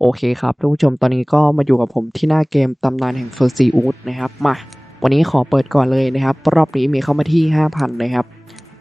โอเคครับท่านผู้ชมตอนนี้ก็มาอยู่กับผมที่หน้าเกมตำนานแห่งเฟอร์ซีอูดนะครับมาวันนี้ขอเปิดก่อนเลยนะครับ รอบนี้มีเข้ามาที่ 5,000 นะครับ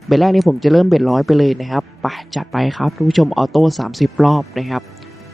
เบ็ดแรกนี้ผมจะเริ่มเบ็ดร้อยไปเลยนะครับไปจัดไปครับท่านผู้ชมออโต้ 30 รอบนะครับ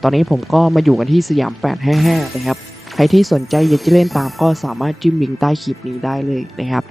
ตอนนี้ผมก็มาอยู่กันที่สยาม 855 นะครับ ใครที่สนใจอยากจะเล่นตามก็สามารถจิ้มลิงก์ใต้คลิปนี้ได้เลยนะครับ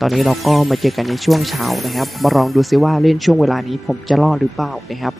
ตอนนี้เราก็มาเจอกันในช่วงเช้านะครับ มาลองดูซิว่าเล่นช่วงเวลานี้ผมจะรอดหรือเปล่านะครับ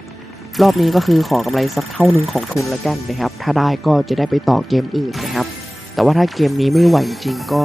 รอบนี้ก็คือขอกำไรสักเท่าหนึ่งของทุนล้วกันนะครับ ถ้าได้ก็จะได้ไปต่อเกมอื่นนะครับ แต่ว่าถ้าเกมนี้ไม่ไหวจริงก็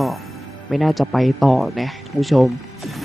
ไม่น่าจะไปต่อนะผู้ชม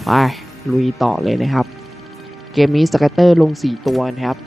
ไปลุยต่อเลยนะครับ เกมนี้สเกตเตอร์ลง 4 ตัวนะครับ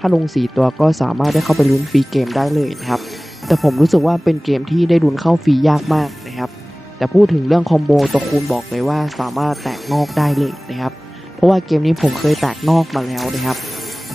ถ้าลง 4 ตัวก็สามารถได้เข้าไปลุ้นฟรีเกมได้เลยนะครับ แต่ผมรู้สึกว่าเป็นเกมที่ได้ลุ้นเข้าฟรียากมากนะครับ แต่พูดถึงเรื่องคอมโบตัวคูณบอกเลยว่าสามารถแตกนอกได้เลยนะครับ เพราะว่าเกมนี้ผมเคยแตกนอกมาแล้วนะครับ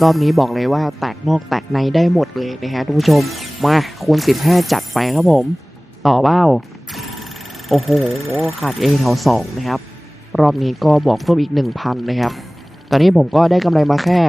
รอบนี้บอกเลยว่าแตกนอกแตกในได้หมดเลยนะฮะทุกผู้ชมมาคูณ 15 จัดไปครับผม ต่อเบ้า โอ้โห ขาด A แถว2นะครับ รอบนี้ก็บอกเพิ่มอีก 1,000 นะครับ ตอนนี้ผมก็ได้กำไรมาแค่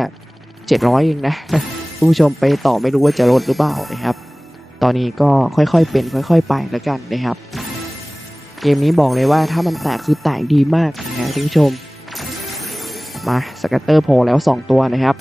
700 เองนะทุกผู้ชมไปต่อไม่รู้ว่าจะลดหรือเปล่านะครับ ตอนนี้ก็ค่อยๆเป็นค่อย ๆ ไปแล้วกันนะครับ เกมนี้บอกเลยว่าถ้ามันแตกคือแตกดีมากนะฮะทุกผู้ชม มาสกัตเตอร์โผล่แล้ว 2 ตัวนะครับ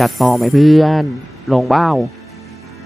จัดต่อไหมเพื่อน ลงเบ้า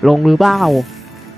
ลงหรือเบ้า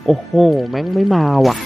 โอ้โห แม่งไม่มาว่ะ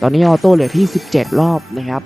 ตอนนี้ออโต้เหลือที่ 17 รอบนะครับ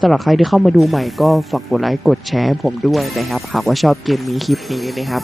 สำหรับใครที่เข้ามาดูใหม่ก็ฝากกดไลค์กดแชร์ผมด้วยนะครับ หากว่าชอบเกมนี้คลิปนี้นะครับ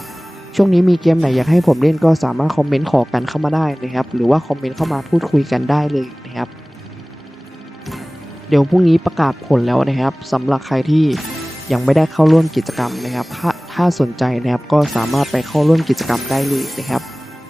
ช่วงนี้มีเกมไหนอยากให้ผมเล่นก็สามารถคอมเมนต์ขอกันเข้ามาได้นะครับ หรือว่าคอมเมนต์เข้ามาพูดคุยกันได้เลยนะครับ เดี๋ยวพรุ่งนี้ประกาศผลแล้วนะครับสำหรับใครที่ยังไม่ได้เข้าร่วมกิจกรรมนะครับถ้า ถ้าสนใจนะครับก็สามารถไปเข้าร่วมกิจกรรมได้เลยนะครับ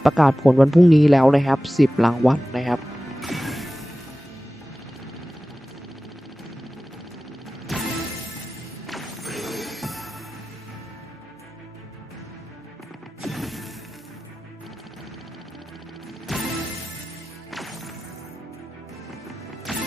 ประกาศผลวันพรุ่งนี้แล้วนะครับ 10รางวัลนะครับ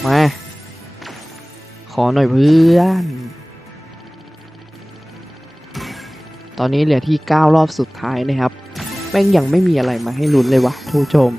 มา ขอหน่อยเพื่อน ตอนนี้เหลือที่ 9 รอบสุดท้ายนะครับ แม่งยังไม่มีอะไรมาให้ลุ้นเลยวะทุกผู้ชม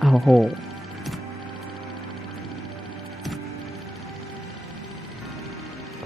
โอ้โห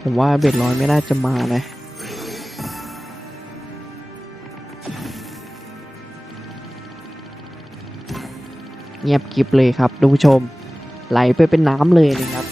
ผมว่าเบ็ดร้อยไม่น่าจะมานะเงียบกริบเลยครับทุกผู้ชม ไหลไปเป็นน้ำเลยนะครับ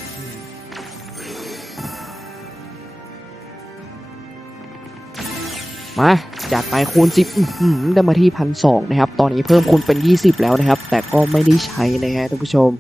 มาจัดไปคูณ 10ได้มาที่พันสองนะครับ ตอนนี้เพิ่มคูณเป็น 20 แล้วนะครับ แต่ก็ไม่ได้ใช้นะฮะท่านผู้ชม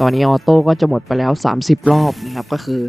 ตอนนี้ออโต้ก็จะหมดไปแล้ว 30 รอบนะครับ ก็คือ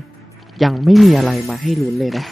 ยังไม่มีอะไรมาให้ลุ้นเลยนะ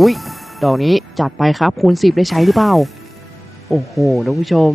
อุ้ยดอกนี้จัดไปครับคูณ 10 ได้ใช้หรือเปล่า โอ้โหท่านผู้ชม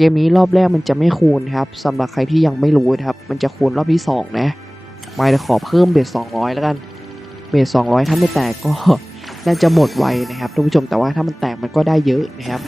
เกมนี้รอบแรกมันจะไม่คูณครับสำหรับใครที่ยังไม่รู้นะครับ มันจะคูณรอบที่ 2 นะไม่จะขอเพิ่มเบส200 แล้วกัน เบส200 ถ้าไม่แตกก็น่าจะหมดไวนะครับท่านผู้ชมแต่ว่าถ้ามันแตกมันก็ได้เยอะนะครับ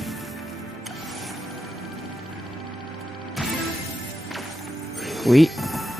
อุ้ย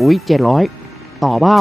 อุ้ย700ต่อเบ้า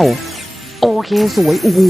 โอเคสวยโอ้โห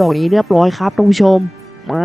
ดอกนี้เรียบร้อยครับท่านผู้ชมมา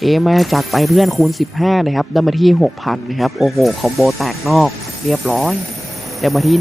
เอมาจัดไปเพื่อนคูณ 15 นะครับได้มาที่ 6,000 นะครับ โอ้โห คอมโบแตกนอกเรียบร้อยได้มาที่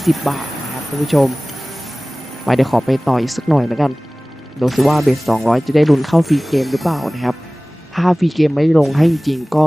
11,620 บาทนะครับท่านผู้ชม ไปเดี๋ยวขอไปต่ออีกสักหน่อยแล้วกันดูสิว่าเบส 200 จะได้ลุ้นเข้าฟรีเกมหรือเปล่านะครับ ถ้าฟรีเกมไม่ลงให้จริงก็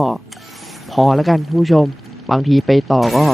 พอแล้วกันท่านผู้ชม บางทีไปต่อก็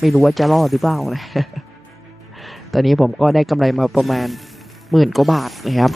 ไม่รู้ว่าจะรอดหรือเปล่านะ ตอนนี้ผมก็ได้กำไรมาประมาณหมื่นกว่าบาทนะครับ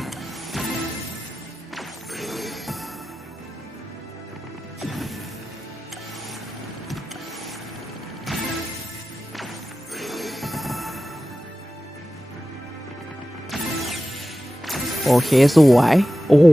โอเคสวย โอ้โห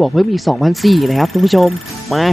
บอกเพิ่มอีก2,004นะครับท่านผู้ชม มา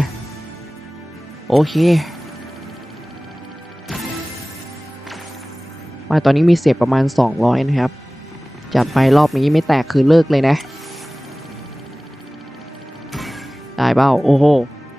โอเค มาตอนนี้มีเสียบประมาณ 200 นะครับ จัดไปรอบนี้ไม่แตกคือเลิกเลยนะ ได้เปล่าโอ้โห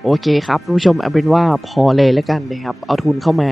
โอเคครับท่านผู้ชมเอาเป็นว่าพอเลยแล้วกันนะครับ เอาทุนเข้ามา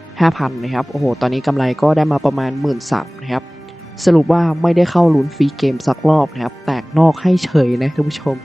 5,000 นะครับ โอ้โห ตอนนี้กำไรก็ได้มาประมาณ 1 3ื่นนะครับ สรุปว่าไม่ได้เข้าลุ้นฟรีเกมสักรอบนะครับ แตกนอกให้เฉยนะท่านผู้ชม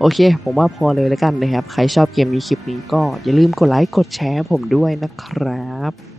โอเค ผมว่าพอเลยแล้วกันนะครับ ใครชอบเกมนี้คลิปนี้ก็อย่าลืมกดไลค์กดแชร์ผมด้วยนะครับ